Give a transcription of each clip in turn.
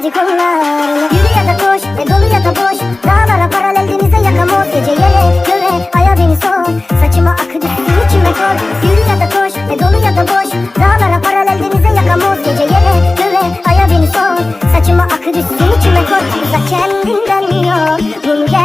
çeledi kollarını Yürü ya da koş ve dolu ya da boş. Dağlara paralel denize yakamoz Gece yere göğe aya beni sor. Saçıma akı düşsün içime kor Yürü ya da koş ve dolu ya da boş. Dağlara paralel denize yakamoz Gece yere göğe aya beni sor. Saçıma akı düşsün içime kor Uzak kendinden yor Bunu gel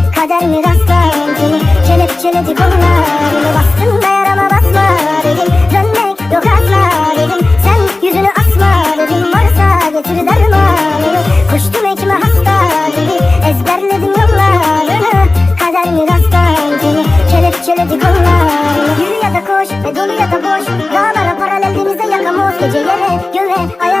Kelepçeledi kollarını Bastın dayanama basma dedim Dönmek yok asla dedim. Sen yüzünü asma dedim Varsa getir dermanını Koştum ekime hasta gibi Ezberledim yollarını. Kader mi rastlantını Kelepçeledi kollarını Yürü ya da koş ve dolu ya da boş Dağlara paralel denize yakamoz Gece yere göğe aya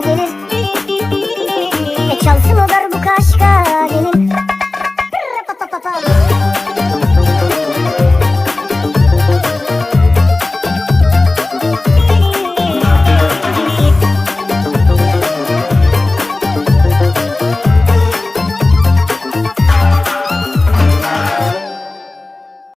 gelir